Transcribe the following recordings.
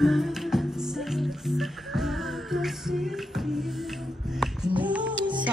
can't help myself. How does it feel to know It's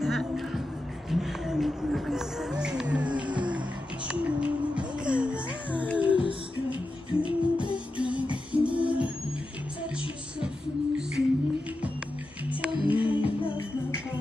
that.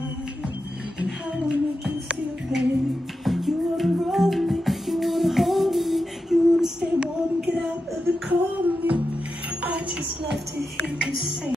I you love Look at that. Look at I just love to hear you say